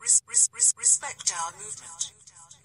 Res- res- res- respect our movement.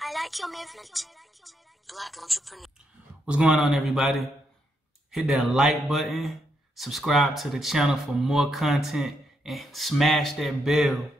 I like your movement. Black entrepreneur. What's going on, everybody? Hit that like button, subscribe to the channel for more content, and smash that bell.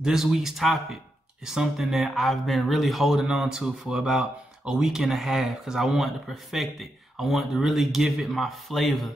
This week's topic is something that I've been really holding on to for about a week and a half because I want to perfect it. I want to really give it my flavor.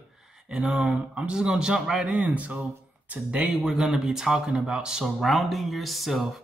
And um, I'm just gonna jump right in. So today we're gonna be talking about surrounding yourself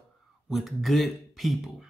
with good people.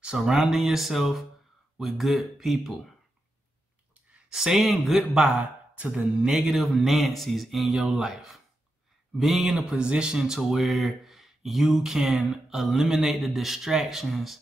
Surrounding yourself with good people. Saying goodbye to the negative Nancy's in your life. Being in a position to where you can eliminate the distractions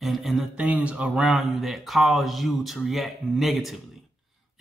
and, and the things around you that cause you to react negatively.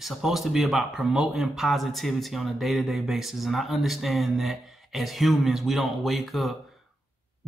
It's supposed to be about promoting positivity on a day to day basis. And I understand that as humans, we don't wake up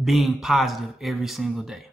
being positive every single day.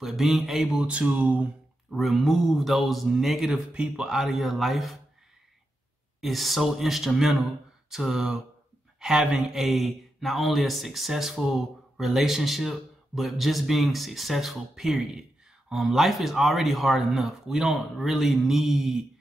But being able to remove those negative people out of your life is so instrumental to having a not only a successful relationship but just being successful period um, life is already hard enough we don't really need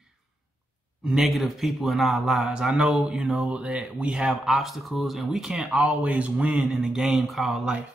negative people in our lives. I know you know that we have obstacles and we can't always win in a game called life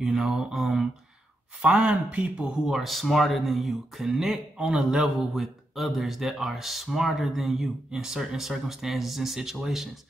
you know? Um, find people who are smarter than you. Connect on a level with others that are smarter than you in certain circumstances and situations.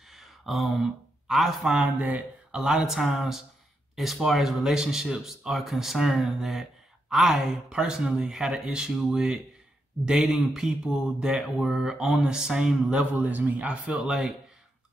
Um, i find that a lot of times as far as relationships are concerned that i personally had an issue with dating people that were on the same level as me i felt like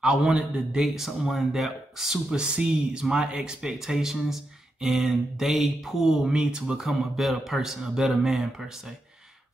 i wanted to date someone that supersedes my expectations and they pull me to become a better person, a better man per se.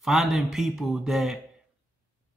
Finding people that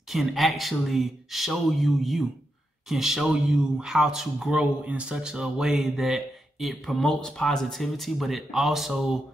can actually show you you, can show you how to grow in such a way that it promotes positivity, but it also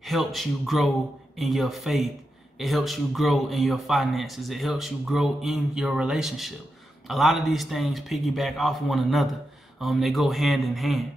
helps you grow in your faith. It helps you grow in your finances. It helps you grow in your relationship. A lot of these things piggyback off one another. Um, they go hand in hand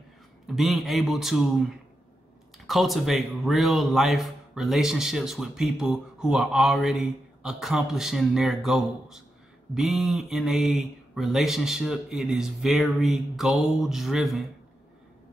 being able to cultivate real life relationships with people who are already accomplishing their goals. Being in a relationship, it is very goal driven.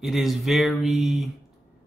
It is very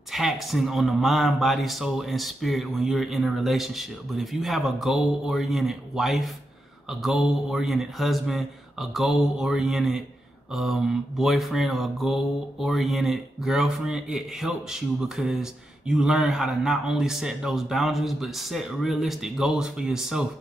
taxing on the mind, body, soul, and spirit when you're in a relationship. But if you have a goal oriented wife, a goal oriented husband, a goal oriented um, boyfriend or a goal oriented girlfriend, it helps you because you learn how to not only set those boundaries, but set realistic goals for yourself.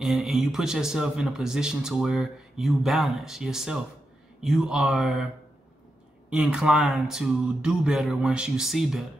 And, and you put yourself in a position to where you balance yourself. You are inclined to do better once you see better.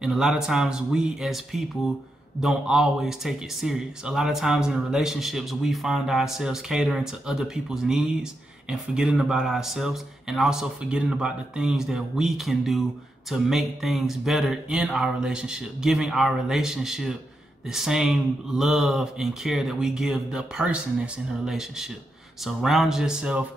And a lot of times we as people don't always take it serious. A lot of times in relationships, we find ourselves catering to other people's needs and forgetting about ourselves and also forgetting about the things that we can do to make things better in our relationship, giving our relationship the same love and care that we give the person that's in a relationship. Surround yourself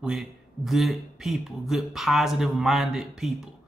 with good people, good positive minded people.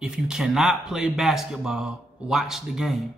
If you cannot play basketball, watch the game.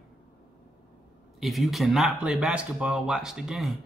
If you cannot play basketball, watch the game.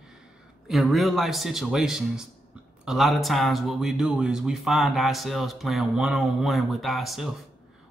In real life situations, a lot of times what we do is we find ourselves playing one on one with ourselves.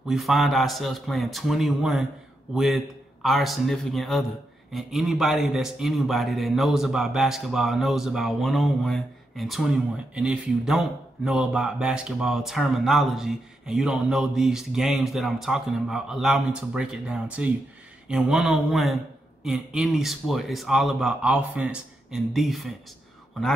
We find ourselves playing 21 with our significant other. And anybody that's anybody that knows about basketball knows about one on one and 21. And if you don't know about basketball terminology and you don't know these games that I'm talking about, allow me to break it down to you. In one on one, in any sport, it's all about offense and defense. When I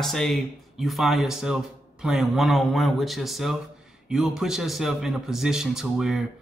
say you find yourself playing one on one with yourself, you will put yourself in a position to where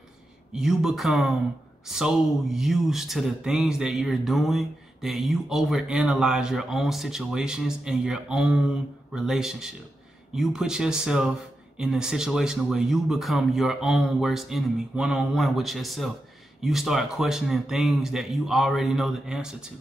you become so used to the things that you're doing that you overanalyze your own situations and your own relationship. You put yourself in a situation where you become your own worst enemy, one on one with yourself. You start questioning things that you already know the answer to.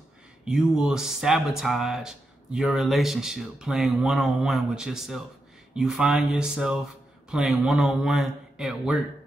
You will sabotage your relationship playing one on one with yourself. You find yourself playing one on one at work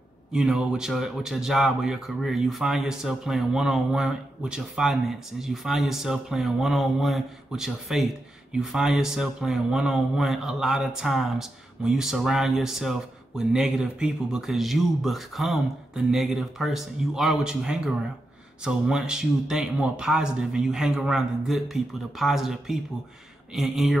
you know, with your with your job or your career. You find yourself playing one on one with your finances. You find yourself playing one on one with your faith. You find yourself playing one on one a lot of times when you surround yourself with negative people because you become the negative person. You are what you hang around. So once you think more positive and you hang around the good people, the positive people in, in your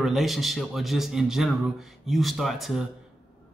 relationship or just in general, you start to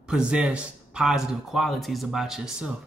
possess positive qualities about yourself.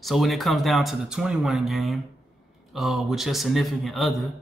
So when it comes down to the 21 game uh, with your significant other,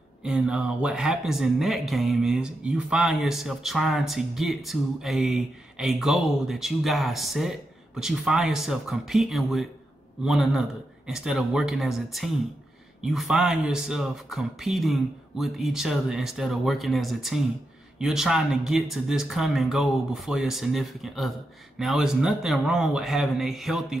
and uh, what happens in that game is you find yourself trying to get to a a goal that you guys set, but you find yourself competing with one another instead of working as a team. You find yourself competing with each other instead of working as a team. You're trying to get to this common goal before your significant other. Now, there's nothing wrong with having a healthy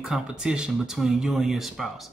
competition between you and your spouse.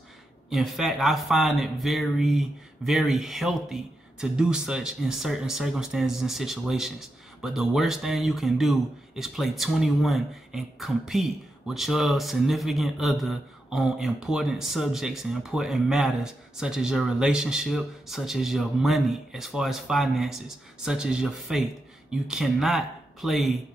In fact, I find it very, very healthy to do such in certain circumstances and situations. But the worst thing you can do is play 21 and compete with your significant other on important subjects and important matters such as your relationship, such as your money, as far as finances, such as your faith. You cannot play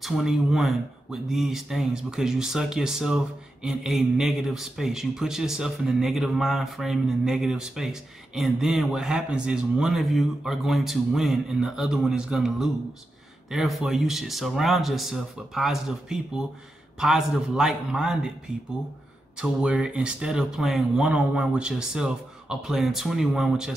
21 with these things because you suck yourself in a negative space. You put yourself in a negative mind frame in a negative space. And then what happens is one of you are going to win and the other one is going to lose. Therefore, you should surround yourself with positive people, positive like minded people to where instead of playing one on one with yourself or playing 21 with your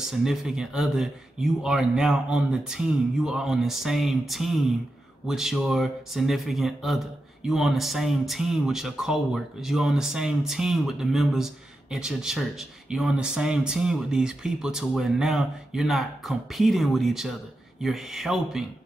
significant other, you are now on the team. You are on the same team with your significant other. You on the same team with your coworkers. You're on the same team with the members at your church. You're on the same team with these people to where now you're not competing with each other. You're helping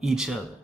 each other.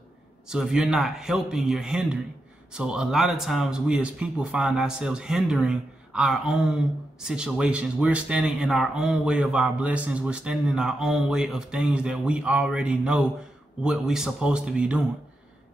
So if you're not helping, you're hindering. So a lot of times we as people find ourselves hindering our own situations. We're standing in our own way of our blessings. We're standing in our own way of things that we already know what we supposed to be doing.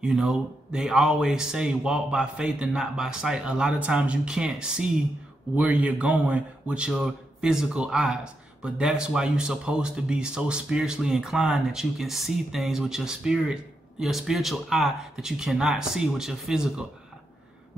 You know, they always say walk by faith and not by sight. A lot of times you can't see where you're going with your physical eyes. But that's why you're supposed to be so spiritually inclined that you can see things with your spirit your spiritual eye that you cannot see with your physical eye.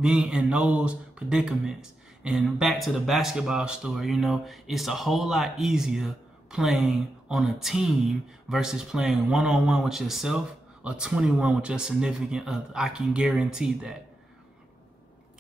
Being in those predicaments. And back to the basketball story, you know, it's a whole lot easier playing on a team versus playing one on one with yourself or 21 with your significant other. I can guarantee that.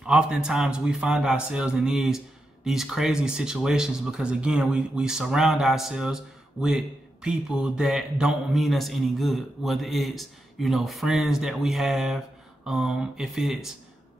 Oftentimes we find ourselves in these these crazy situations because again we, we surround ourselves with people that don't mean us any good, whether it's you know, friends that we have, um, if it's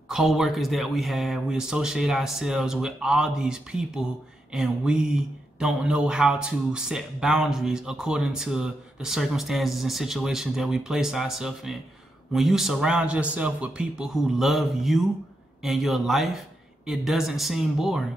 co-workers that we have, we associate ourselves with all these people and we don't know how to set boundaries according to the circumstances and situations that we place ourselves in. When you surround yourself with people who love you and your life, it doesn't seem boring.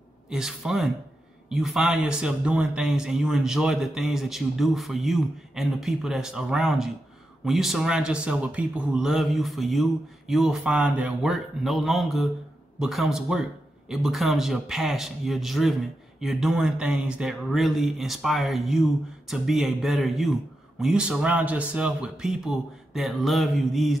It's fun. You find yourself doing things and you enjoy the things that you do for you and the people that's around you. When you surround yourself with people who love you for you, you will find that work no longer becomes work. It becomes your passion. You're driven. You're doing things that really inspire you to be a better you. When you surround yourself with people that love you, these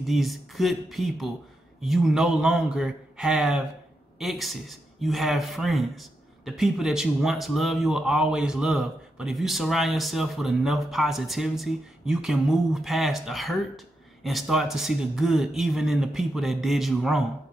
these good people, you no longer have exes. You have friends. The people that you once loved, you will always love. But if you surround yourself with enough positivity, you can move past the hurt and start to see the good even in the people that did you wrong.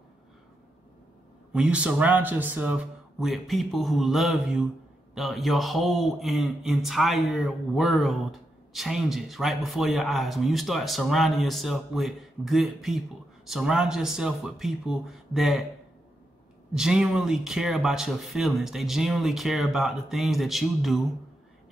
When you surround yourself with people who love you, uh, your whole in, entire world changes right before your eyes. When you start surrounding yourself with good people, surround yourself with people that genuinely care about your feelings. They genuinely care about the things that you do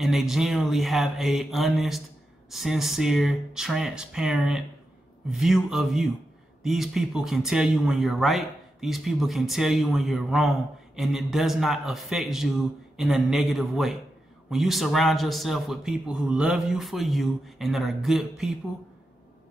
and they genuinely have a honest, sincere, transparent view of you. These people can tell you when you're right. These people can tell you when you're wrong, and it does not affect you in a negative way. When you surround yourself with people who love you for you and that are good people,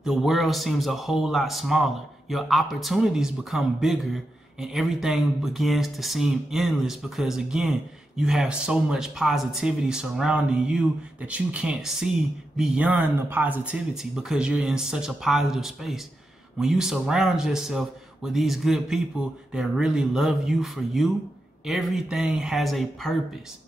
the world seems a whole lot smaller. Your opportunities become bigger and everything begins to seem endless because again, you have so much positivity surrounding you that you can't see beyond the positivity because you're in such a positive space. When you surround yourself with these good people that really love you for you, everything has a purpose.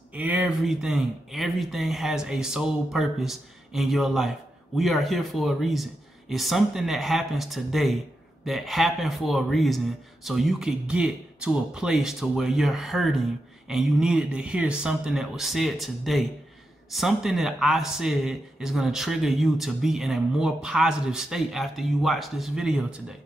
Everything, everything has a sole purpose in your life. We are here for a reason. It's something that happens today that happened for a reason so you could get to a place to where you're hurting and you needed to hear something that was said today something that i said is going to trigger you to be in a more positive state after you watch this video today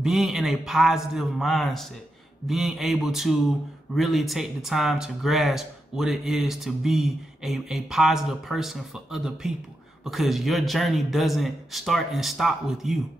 being in a positive mindset being able to really take the time to grasp what it is to be a, a positive person for other people because your journey doesn't start and stop with you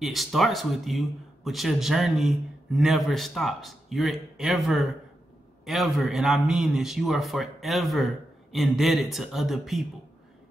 it starts with you, but your journey never stops. You're ever, ever, and I mean this, you are forever indebted to other people.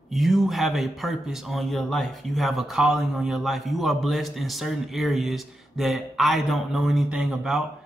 You have a purpose on your life. You have a calling on your life. You are blessed in certain areas that I don't know anything about.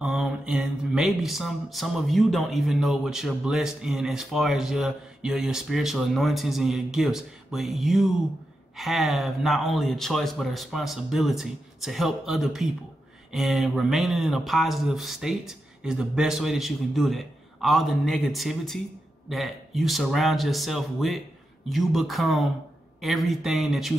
Um, and maybe some some of you don't even know what you're blessed in as far as your your your spiritual anointings and your gifts. But you have not only a choice but a responsibility to help other people. And remaining in a positive state is the best way that you can do that. All the negativity that you surround yourself with, you become everything that you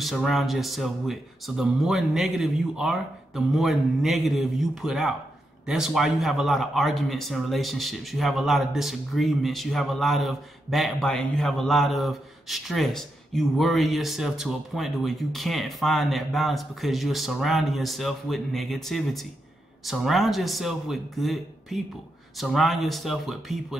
surround yourself with. So the more negative you are, the more negative you put out. That's why you have a lot of arguments in relationships. You have a lot of disagreements. You have a lot of backbiting. You have a lot of stress you worry yourself to a point to where you can't find that balance because you're surrounding yourself with negativity. Surround yourself with good people. Surround yourself with people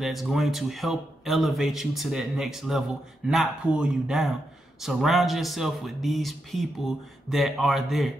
that's going to help elevate you to that next level, not pull you down. Surround yourself with these people that are there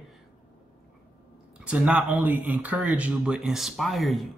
to not only encourage you, but inspire you,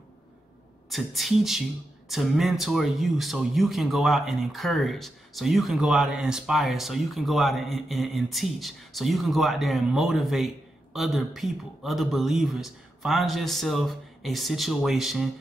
to teach you, to mentor you so you can go out and encourage, so you can go out and inspire, so you can go out and, and, and, teach, so you can go out there and motivate other people, other believers. Find yourself a situation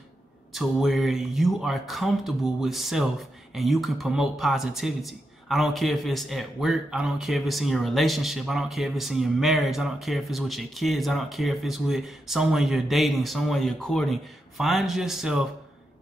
to where you are comfortable with self and you can promote positivity. I don't care if it's at work. I don't care if it's in your relationship. I don't care if it's in your marriage. I don't care if it's with your kids. I don't care if it's with someone you're dating, someone you're courting. Find yourself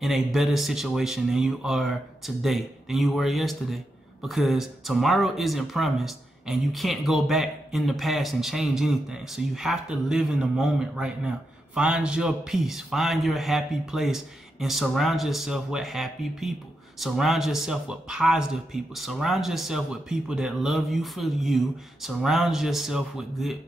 in a better situation than you are today, than you were yesterday. Because tomorrow isn't promised and you can't go back in the past and change anything. So you have to live in the moment right now. Find your peace, find your happy place, and surround yourself with happy people. Surround yourself with positive people. Surround yourself with people that love you for you. Surround yourself with good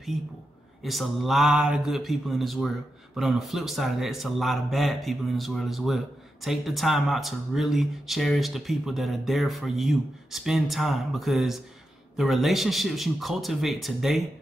people. It's a lot of good people in this world. But on the flip side of that, it's a lot of bad people in this world as well. Take the time out to really cherish the people that are there for you. Spend time because the relationships you cultivate today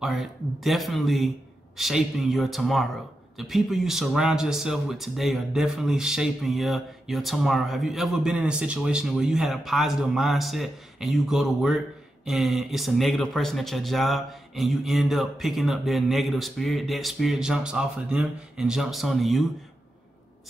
are definitely shaping your tomorrow. The people you surround yourself with today are definitely shaping your your tomorrow. Have you ever been in a situation where you had a positive mindset and you go to work and it's a negative person at your job and you end up picking up their negative spirit, that spirit jumps off of them and jumps onto you.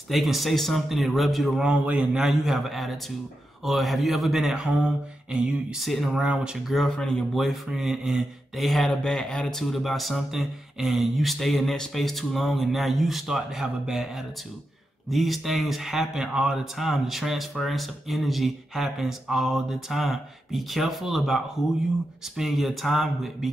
They can say something that rubs you the wrong way and now you have an attitude or have you ever been at home and you sitting around with your girlfriend and your boyfriend and they had a bad attitude about something and you stay in that space too long and now you start to have a bad attitude? These things happen all the time. The transference of energy happens all the time. Be careful about who you spend your time with. Be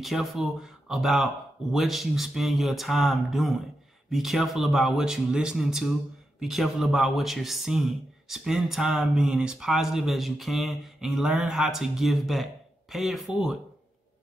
careful about what you spend your time doing. Be careful about what you're listening to. Be careful about what you're seeing. Spend time being as positive as you can and learn how to give back. Pay it forward.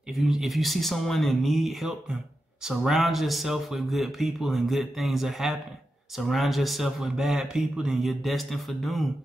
If you if you see someone in need help them, surround yourself with good people and good things that happen. Surround yourself with bad people, then you're destined for doom.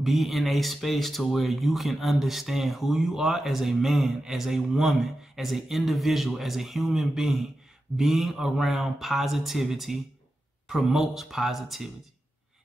Be in a space to where you can understand who you are as a man, as a woman, as an individual, as a human being. Being around positivity promotes positivity.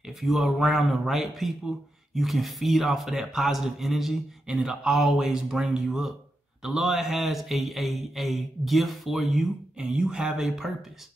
If you are around the right people, you can feed off of that positive energy and it'll always bring you up. The Lord has a, a, a gift for you and you have a purpose.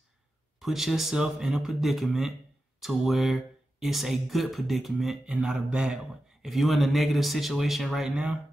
put yourself in a predicament to where it's a good predicament and not a bad one. If you're in a negative situation right now,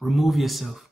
remove yourself.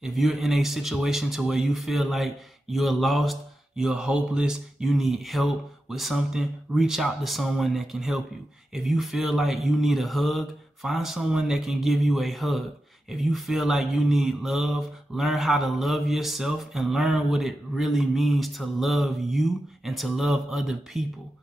If you're in a situation to where you feel like you're lost, you're hopeless, you need help with something, reach out to someone that can help you. If you feel like you need a hug, find someone that can give you a hug. If you feel like you need love, learn how to love yourself and learn what it really means to love you and to love other people.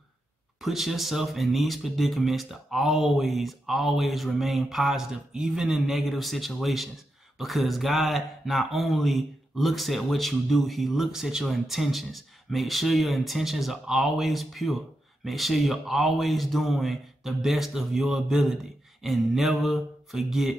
Put yourself in these predicaments to always, always remain positive, even in negative situations, because God not only looks at what you do, He looks at your intentions. Make sure your intentions are always pure. Make sure you're always doing the best of your ability and never forget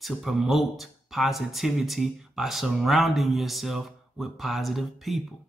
to promote positivity by surrounding yourself with positive people.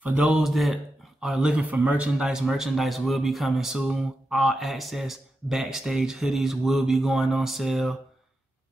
For those that are looking for merchandise, merchandise will be coming soon. All access backstage hoodies will be going on sale.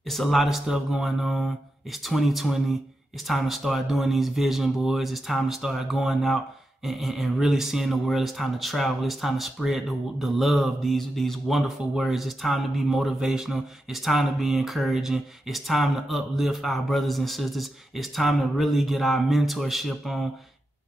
It's a lot of stuff going on. It's 2020. It's time to start doing these vision boards. It's time to start going out and, and, and, really seeing the world. It's time to travel. It's time to spread the, the love, these, these wonderful words. It's time to be motivational. It's time to be encouraging. It's time to uplift our brothers and sisters. It's time to really get our mentorship on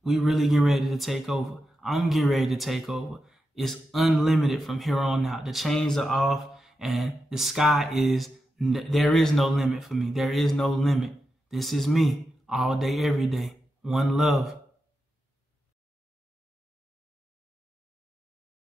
we really getting ready to take over. I'm getting ready to take over. It's unlimited from here on out. The chains are off and the sky is, there is no limit for me. There is no limit. This is me all day, every day. One love.